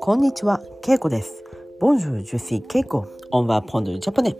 こんにちは、ケイコです。Bonjour, je suis Keiko. On va apprendre le japonais.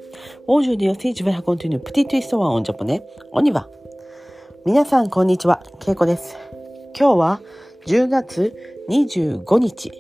Aujourd'hui aussi, je vais raconter une petite histoire en japonais. On y va. 皆さん、こんにちは、ケイコです。今日は10月25日。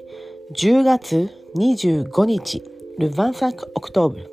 10月25日。Le 25 octobre.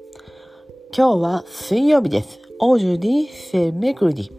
今日は水曜日です。Aujourd'hui, c'est mercredi.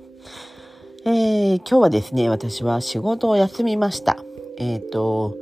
えー、今日はですね、私は仕事を休みました。えっ、ー、と、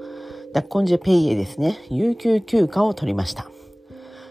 ダッコンジェペイエですね、有給休暇を取りました。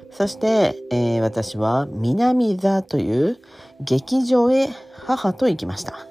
そして、えー、私は南座という劇場へ母と行きました。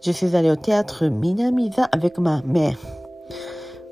Je suis allée au théâtre 南座 avec ma mère。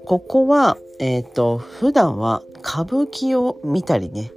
ここは、えっ、ー、と、普段は歌舞伎を見たりね、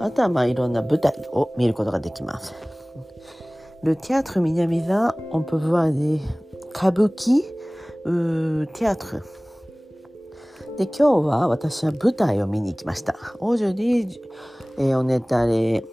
あとはまあいろんな舞台を見ることができます。Le théâtre 南座、on peut voir des 歌舞伎 ou théâtre で今日は私は舞台を見に行きました。オージュディえー、オネタレ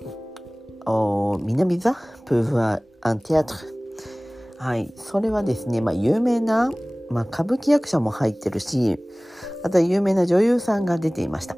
お南座プーヴアアンティアトルはいそれはですねまあ有名なまあ歌舞伎役者も入ってるしあとは有名な女優さんが出ていました。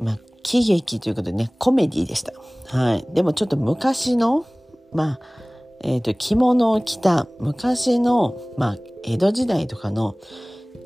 まあ喜劇ということでねコメディでした。はい。でもちょっと昔のまあえっ、ー、と着物を着た昔のまあ江戸時代とかの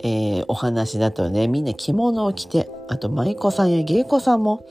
えー、お話だとねみんな着物を着てあと舞妓さんや芸妓さんも、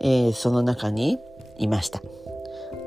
えー、その中にいました、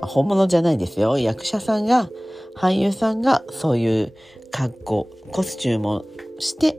本物じゃないですよ。役者さんが俳優さんがそういう格好コスチュームをして、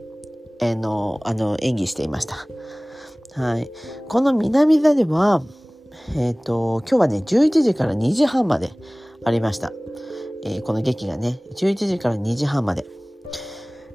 えー、のあの演技していました。はい、この南座では、えーと、今日はね11時から2時半までありました、えー、この劇がね11時から2時半まで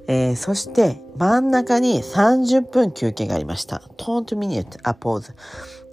えー、そして真ん中に30分休憩がありました。20 minute a pause。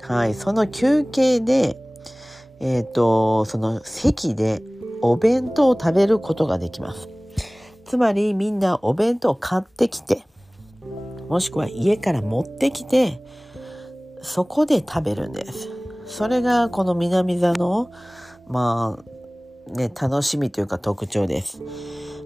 はい。その休憩で、えっ、ー、と、その席でお弁当を食べることができます。つまりみんなお弁当を買ってきて、もしくは家から持ってきて、そこで食べるんです。それがこの南座の、まあ、ね、楽しみというか特徴です。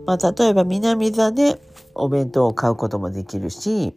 まあ、例えば南座でお弁当を買うこともできるし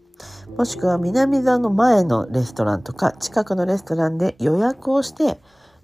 もしくは南座の前のレストランとか近くのレストランで予約をして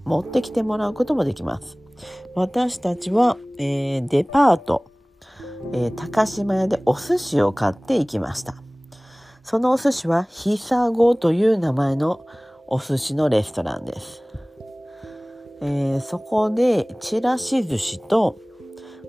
持ってきてもらうこともできます。私たちは、えー、デパート、えー、高島屋でお寿司を買っていきました。そのお寿司はひさごという名前のお寿司のレストランです。えー、そこでちらし寿司と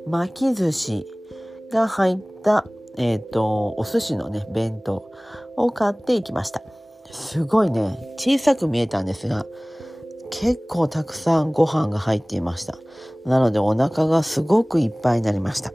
巻き寿司が入った、え、ー、と、お寿司のね、弁当を買っていきました。すごいね、小さく見えたんですが、結構たくさんご飯が入っていました。なのでお腹がすごくいっぱいになりました。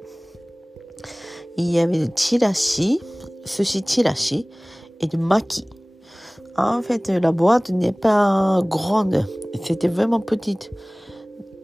Il y avait de ラシ、寿司チラシ et de maki. En fait, la boîte n'est pas grande. C'était vraiment petite.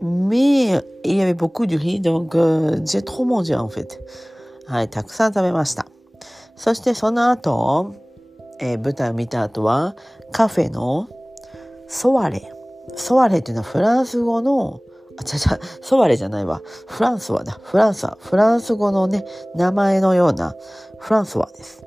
Mais il y avait beaucoup de riz, donc euh, j'ai trop mangé en fait. はい、たくさん食べました。そしてその後、えー、舞台を見た後は、カフェのソワレ。ソワレっていうのはフランス語の、 あ、ちゃちゃ、ソワレじゃないわ。フランスワだ。フランスワ。フランス語のね、名前のようなフランスワです。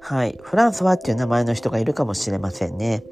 はい。フランスワっていう名前の人がいるかもしれませんね。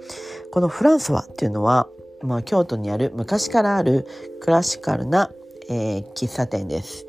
このフランスワっていうのは、まあ、京都にある昔からあるクラシカルな、えー、喫茶店です。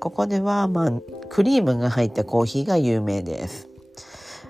ここでは、まあ、クリームが入ったコーヒーが有名です。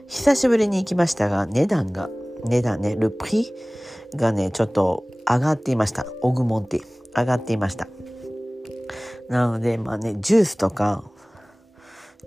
久しぶりに行きましたが、値段が、値段ね、ルプリがね、ちょっと上がっていました。オグモンティ。上がっていました。なので、まあね、ジュースとか、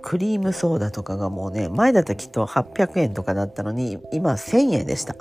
クリームソーダとかがもうね、前だったらきっと800円とかだったのに、今1000円でした。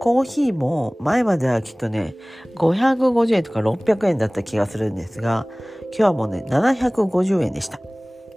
コーヒーも前まではきっとね、550円とか600円だった気がするんですが、今日はもうね、750円でした。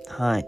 はい。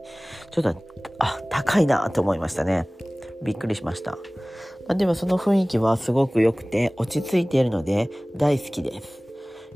ちょっと、あ、高いなと思いましたね。びっくりしました。まあ、でもその雰囲気はすごく良くて落ち着いているので大好きです。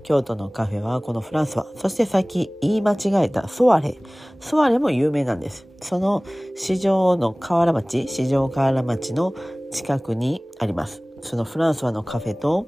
京都のカフェはこのフランスは、そしてさっき言い間違えたソワレ。ソワレも有名なんです。その市場の河原町、市場河原町の近くにあります。そのフランスワのカフェと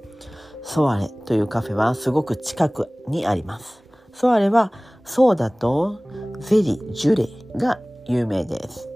ソワレというカフェはすごく近くにあります。ソワレはソーダとゼリー、ジュレが有名です。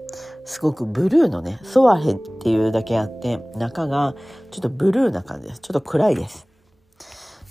すごくブルーのね、 soirée っていうだけあって、中がちょっとブルーな感じです。ちょっと暗いです。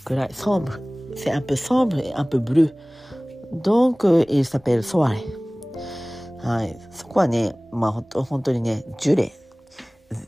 暗い。 Sombre. C'est un peu sombre, un peu bleu. Donc, il s'appelle Soirée.はい。そこはね、まあほんと、本当にね、ジュレ、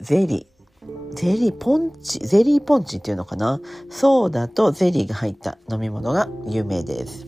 ゼリー、ゼリーポンチ、ゼリーポンチっていうのかなソーダとゼリーが入った飲み物が有名です。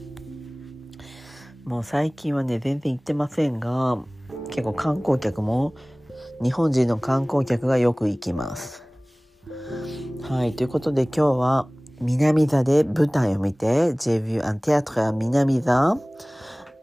もう最近はね、全然行ってませんが、結構観光客も日本人の観光客がよく行きます。はい、ということで今日は南座で舞台を見て、J'ai vu un théâtre à 南座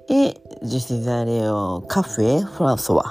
et je suis allé au café François。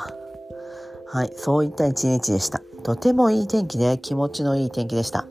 はい、そういった一日でした。とてもいい天気で気持ちのいい天気でした。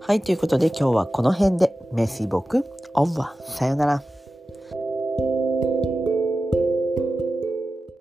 はい、ということで今日はこの辺で、メシボク、オンは、さよなら。